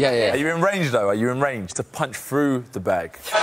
Yeah, yeah. Are you in range, though? Are you in range to punch through the bag? What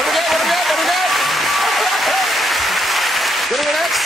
do we get? What do we get? What do we get? What do we get next?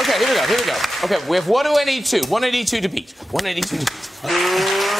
Okay, here we go. Here we go. Okay, we have 182. 182 to beat. 182 to beat.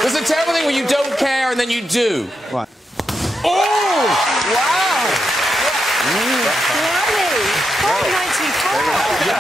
This is a terrible thing where you don't care and then you do. Right. Oh! Wow! Mm. Blimey, 594.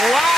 Wow!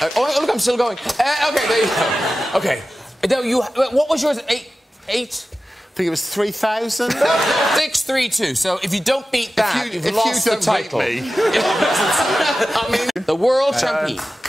Uh, oh, look, I'm still going. Uh, okay, there you go. Okay. Now you. What was yours? Eight. Eight. I think it was 3,000. Six, three, two. So if you don't beat that, you- you, have if you lost don't the title. me. I mean, the world champion. Oh!